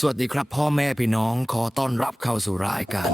สวัสดีครับพ่อแม่พี่น้องขอต้อนรับเข้าสู่รายการ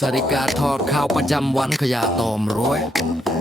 สริกาทอดข่าวประจำวันขยะตอมร้อย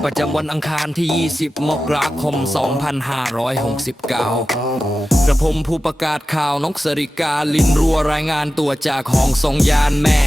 ประจำวันอังคารที่ 20 มกราคม 2569 กระผมผู้ประกาศข่าวนกสริกาลินรัวรายงานตัวจากห้องทรงยานแม่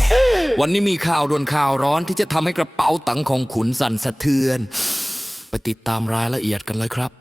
วันนี้มีข่าวด่วนข่าวร้อนที่จะทำให้กระเป๋าตังของขุนสั่นสะเทือน ไปติดตามรายละเอียดกันเลยครับ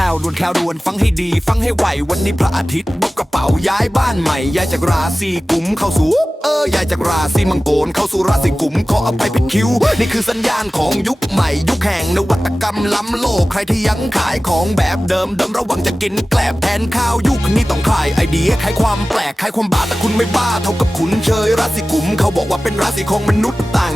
ข่าวด่วนข่าวด่วนฟังให้ดี ฟังให้ไหววันนี้พระอาทิตย์บุกกระเป๋าย้ายบ้านใหม่ย้ายจากราศีกุมเข้าสู่เออย้ายจากราศีมังกรเข้าสู่ราศีกุมขออภัยผิดคิว นี่คือสัญญาณของยุคใหม่ ยุคแห่งนวัตกรรมล้ำโลกใครที่ยังขายของแบบเดิมเดิมระวังจะกินแกลบแทนข้าวยุคนี้ต้องขายไอเดียขายความแปลกขายความบ้าแต่คุณไม่บ้าเท่ากับคุณเชยราศีกุมเขาบอกว่าเป็นราศีของมนุษย์ต่าง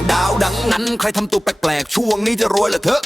ดาวดังนั้น ใครทำตัวแปลกๆช่วงนี้จะรวยเหรอเถอะ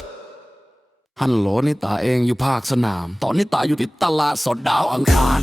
ฮัลโหลนี่ตาเองอยู่ภาคสนาม ตอนนี้ตาอยู่ที่ตลาดสดดาวอังคาร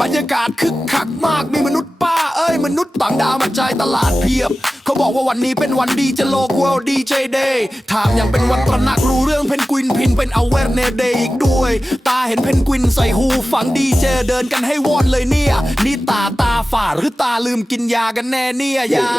บรรยากาศคึกคักมากมีมนุษย์ป้าเอ้ย มนุษย์ต่างดาวมาจ่ายตลาดเพียบ เขาบอกว่าวันนี้เป็นวันดีจะโลก World DJ Day ถามยังเป็นวันตระหนักรู้เรื่องเพนกวินพินเป็น awareness day อีกด้วย ตาเห็นเพนกวินใส่หูฝังดีเจเดินกันให้วอนเลยเนี่ย นี่ตาตาฝาดหรือตาลืมกินยากันแน่เนี่ยยา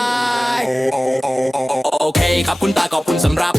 ย โอเคครับคุณตาขอบคุณสำหรับ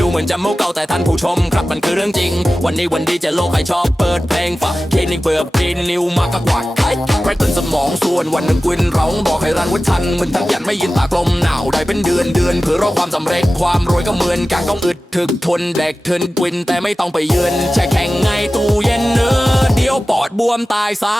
ดูเหมือนจะมุกเก่าแต่ท่านผู้ชมครับมันคือเรื่องจริง วันนี้วันดีจะโลกใครชอบเปิดเพลงฝากคลินิกเปิดปีนิวมากกว่าใครใครตื่นสมองส่วนวันหนึ่งกวินร้องบอกให้รันวัทันมือนทักยันไม่ยินตากลมหนาวได้เป็นเดือนเดือนเพื่อรอความสำเร็จความรวยก็เหมือนการต้องอึดถึกทนแดกเทินกวินแต่ไม่ต้องไปเยือนแช่แข็งไงตู้เย็นเนื้อเดียวปอดบวมตายซะ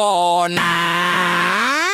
ก่อนนะ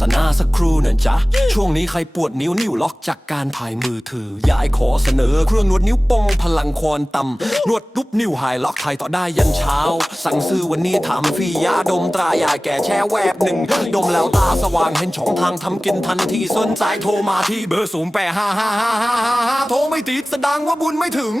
ษณาสักครู่นะจ๊ะ ช่วงนี้ใครปวดนิ้วนิ้วล็อกจากการถ่ายมือถือยายขอเสนอเครื่องนวดนิ้วโป้งพลังควอนต่ำนวดรูปนิ้วหายล็อกถ่ายต่อได้ยันเช้า สั่งซื้อวันนี้ทำฟรียาดมตรายายแก่แช่แวบหนึ่ง ดมแล้วตาสว่างเห็นช่องทางทำกินทันทีสนใจโทรมาที่เบอร์ศูนย์แปดห้าห้าห้าห้าห้าโทรไม่ติดแสดงว่าบุญไม่ถึง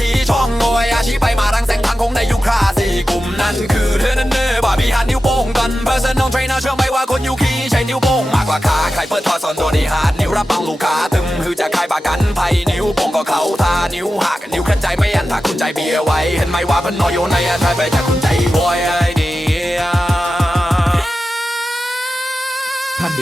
ชี้ช่องโอยอาชีไปมารังแสงทางคงในยุคราสี่กลุ่มนั้นคือเธอนั้นเน่บาร์บี้หันนิ้วโป้งกันเพอร์เซนต์น้องเทรนเชื่อไหมว่าคนยูคีใช้นิ้วโป้งมากกว่าขาใครเปิดทอดสอนตัวนี้หาดนิ้วรับบังลูกค้าตึมคือจะขายบากันไพ่นิ้วโป้งก็เขาทานิ้วหักนิ้วขันใจไม่อันถ้าคุณใจเบียร์ไว้ เห็นไหมว่าเพันนอยอยู่ในอันไทยไปจากคุณใจวอย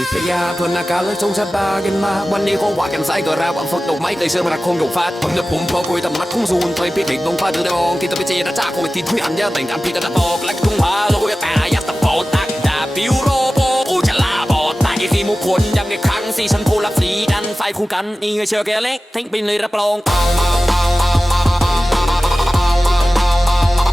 ท่านดิพยาทนอาการและทรงชะตากันมา วันนี้คงว่ากันไซก็รับอังฟดดอกไม้เคยเชื่อมรักคงดกฟาดผมจะผมพอคุยตำมัดคงซูนเคยพิถิตงฟ้าเดือดองที่ตะไปเจรจาโควิดที่ทุยอันยาแต่งการพิจารณาตอกและทุ่งพาโลกตายัดตะโปตักดาบิวโรโปอูจะลาบอดตายสีมุขคนยังในครั้งสี่ฉันผู้รับสีดันไฟคู่กันนี่เชื่อแกเล็กทิ้งไปเลยรับรองม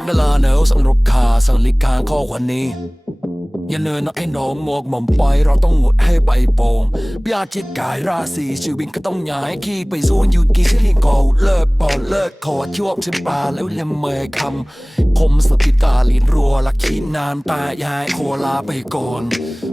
กดาลาเนลสังรบคาสังลิกาข้อวันนี้ อย่าเนินนักให้น้องมวกหม่อมไป เราต้องงดให้ไปโปงปยาจิตกายราศีชีวิตก็ต้องย้ายขี้ไปส่วนหยุดกี่ที่โกเลิกปอดเลิกคอช่วกชิปลาแล้วเล่มเมยคำคมสติตาลินรัวลักขีนานตายายโคลาไปก่อน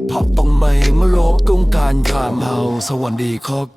พับต้องไม่มาโลกกุ้งการขามเฮาสวัสดีครับ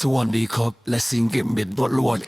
สวัสดีครับและสิ่งเก็บเบ็ดลวดลวด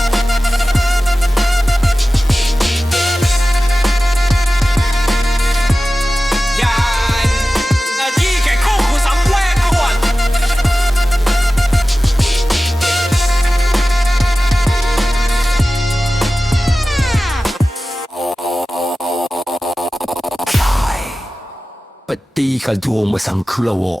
ปฏิขันทวงมาสังคุละวะ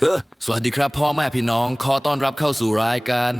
เออสวัสดีครับพ่อแม่พี่น้อง ขอต้อนรับเข้าสู่รายการ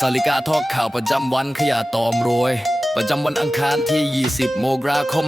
สาริกาทอกข่าวประจำวันขยะตอมรวยประจำวันอังคารที่ 20มกราคม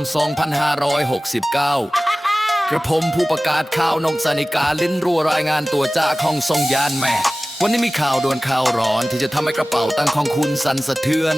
2569 กระผมผู้ประกาศข่าวนกสานิกาลิ้นรัวรายงานตัวจากห้องทรงยานแม่ วันนี้มีข่าวด่วนข่าวร้อนที่จะทำให้กระเป๋าตังค์ของคุณสั่นสะเทือน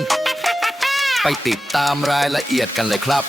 ไปติดตามรายละเอียดกันเลยครับ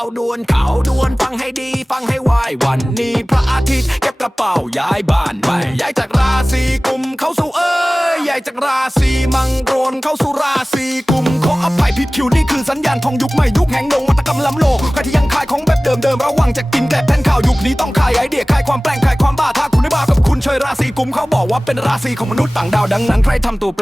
าวดวนข่าวดวนฟังให้ดีฟังให้ไววันนี้พระอาทิตย์เก็บกระเป๋าย้ายบ้านไปย้ายจากราศีกุมเข้าสู่เอ้ยย้ายจากราศีมังกรเข้าสู่ราศีกุมขออภัยผิดคิวนี่คือสัญญาณของยุคใหม่ยุคแห่งนวัตกรรมล้ำโลกใครที่ยังขายของแบบเดิมๆระวังจะกินแต่แทนข่าวยุคนี้ต้องขายไอเดียขายความแปลงขายความบ้าถ้าคุณไม่บ้ากับคุณเชยราศีกุมเขาบอกว่าเป็นราศีของมนุษย์ต่างดาวดังนั้นใครทำตัวแป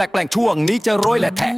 ลกๆช่วงนี้จะรวยและแท้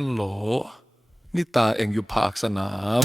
ฮัลโหล นี่ตาเองอยู่ภาคสนาม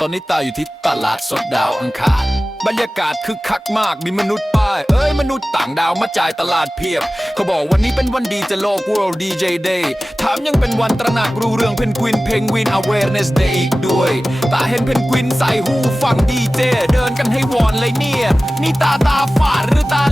ตอนนี้ตาอยู่ที่ตลาดสดดาวอังคาร บรรยากาศคึกคักมาก มีมนุษย์ป้าย เอ้ย มนุษย์ต่างดาวมาจ่ายตลาดเพียบ เขาบอกวันนี้เป็นวันดีจะโลก World DJ Day ถามยังเป็นวันตระหนักรู้เรื่องเพนกวิน เพนกวิน Awareness Day อีกด้วย ตาเห็นเพนกวินใส่หูฟังดีเจ เดินกันให้วอนเลยเนี่ย นี่ตาตาฝาดหรือตา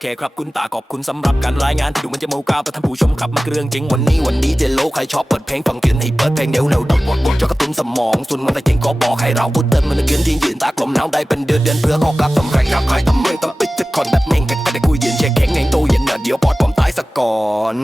เคครับคุณตาขอบคุณสำหรับการรายงานที่ดูมันจะมูกาวแต่ท่านผู้ชมครับมันคือเรื่องจริงวันนี้วันนี้เจโลใครชอบเปิดเพลงฟังเกินให้เปิดเพลงเดี๋ยวเร็วดดวดวดจอกระตุ้นสมองส่วนมันแต่เก่งก็บอกให้เราพูดเติมมันเกินที่ยืนตากลมหนาวได้เป็นเดือนเดือนเพื่อออกกับสำเร็จครับใครทำเมืองต้องปิดจุดคอนแบบเม่งกันแต่กูยืนเช็คแข็งแรงโตเย็นเนอะเดี๋ยวปอดผมตายซะก่อน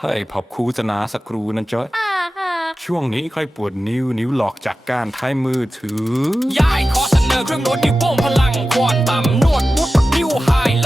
ให้พอบครูจะนาสักครูนะจ๊อยช่วงนี้ค่อยปวดนิ้วนิ้วหลอกจากการท้ายมือถือยายขอเสนอเครื่องนวดนิ้วโป้งพลังควอนต่ำนวดวุด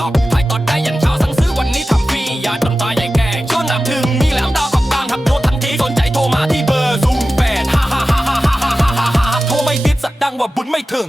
นิ้วไฮล็อกถ่ายต่อได้ยันเช้าสั่งซื้อวันนี้ทำฟรีอย่าจนตายใหญ่แก่ชวนนับถึงมีแล้วดาวกับการทับโนดทันทีสนใจโทรมาที่เบอร์ศูนย์แปดห้าห้าห้าห้าห้าห้าห้าห้าห้าโทรไม่ติดสักดังว่าบุญไม่ถึง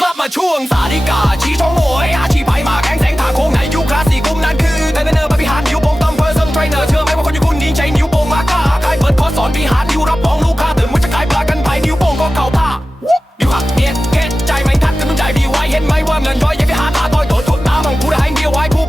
กลับมาช่วงสาริกาชี้ท้องโวยอาชีพไปมาแข้งแสงทาโค้งไหนยุคคลาสสิกกลุ่มนั้นคือเทรนเนอร์บริหารนิ้วโป้งต้องเพอร์ซันเทรนเนอร์เชื่อไหมว่าคนอย่างคุณนี้ใช้นิ้วโป้งมากล้าขายเปิดคอร์สสอนบริหารนิ้วรับรอง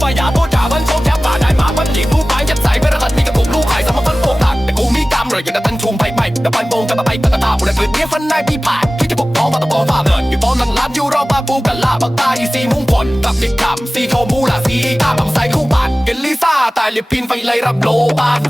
ายาพูดจาบันโชคแทบป่าได้หมาบันหนีผู้ตายยัดใส่ไปรัดมีกระปุกลูกไข่สมพันโคกตักแต่กูมีกรรมเลยอย่างกับตันชุมไปไปแตะปันโบงจะมาไปปะะตาบุรีเรียฟันนายพี่ผ่านที่จะปกป้องมาตะปอฟ้าเลิศอยู่ป้อมหลังลับอยู่รอป้าปูกันล่าบักตาอีซีมุ่งผลกับติดกรรมซีโทมูลาซีตาบังไซคู่บาดเกลลิซ่าตายลิปินไฟเลยรับโลบาน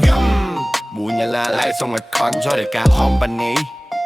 บุญยาลาไล่ส่งกับคอนช่วยการหอมปันนี้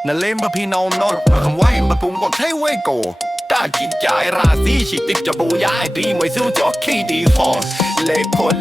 นั่นเล่นปะพี่น้องนนคำว่าเห็นปะปุงกดให้เว้ยโก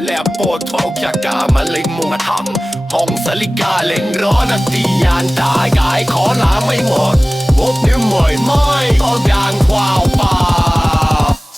แล้วปวดท้องจากกามาเล็งมุงทำห้องสลิกาเล็งร้อนตียานตายกายขอลาไม่หมดวบนิ้วหมอยไม้ก็ยางควาวป่า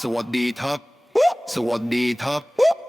สวัสดีครับ สวัสดีครับ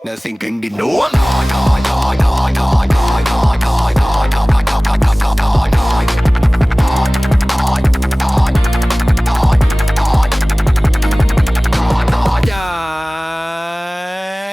นสิ่งกึ่งดินนูจ้า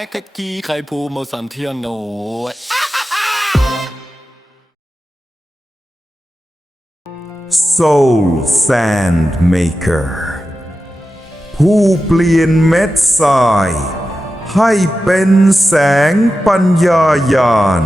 แค่กี้ใครภูมิมาสันเทียนโน Soul Sand Maker ผู้เปลี่ยนเม็ดทราย ให้เป็นแสงปัญญายาณ